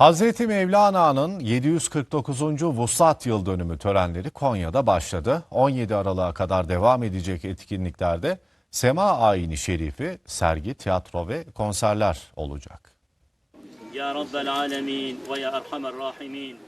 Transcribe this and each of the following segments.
Hazreti Mevlana'nın 749. Vuslat Yıl Dönümü törenleri Konya'da başladı. 17 Aralık'a kadar devam edecek etkinliklerde Sema Ayini Şerifi, sergi, tiyatro ve konserler olacak.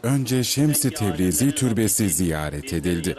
Önce Şems-i Tebrizi Türbesi ziyaret edildi.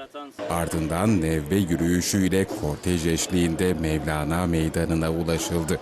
Ardından Nevve yürüyüşüyle kortej eşliğinde Mevlana Meydanı'na ulaşıldı.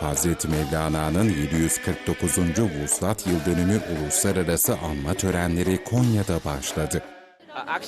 Hazreti Mevlana'nın 749. Vuslat Yıl Dönümü uluslararası anma törenleri Konya'da başladı. Uh, uh.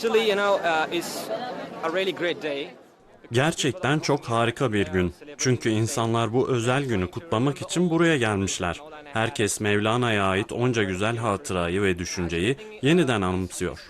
Gerçekten çok harika bir gün. Çünkü insanlar bu özel günü kutlamak için buraya gelmişler. Herkes Mevlana'ya ait onca güzel hatırayı ve düşünceyi yeniden anımsıyor.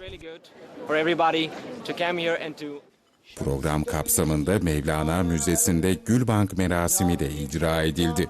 Program kapsamında Mevlana Müzesi'nde Gülbank merasimi de icra edildi.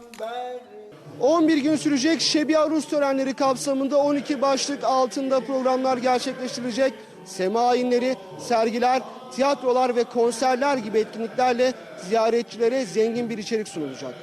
11 gün sürecek Şebi Aruz törenleri kapsamında 12 başlık altında programlar gerçekleştirilecek. Sema ayinleri, sergiler, tiyatrolar ve konserler gibi etkinliklerle ziyaretçilere zengin bir içerik sunulacak.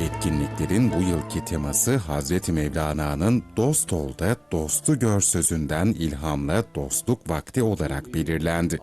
Etkinliklerin bu yılki teması Hazreti Mevlana'nın dost ol da dostu gör sözünden ilhamla dostluk vakti olarak belirlendi.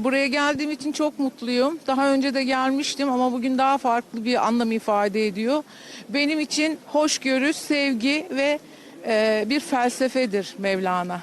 Buraya geldiğim için çok mutluyum. Daha önce de gelmiştim ama bugün daha farklı bir anlam ifade ediyor. Benim için hoşgörü, sevgi ve e, bir felsefedir Mevlana.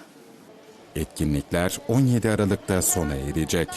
Etkinlikler 17 Aralık'ta sona erecek.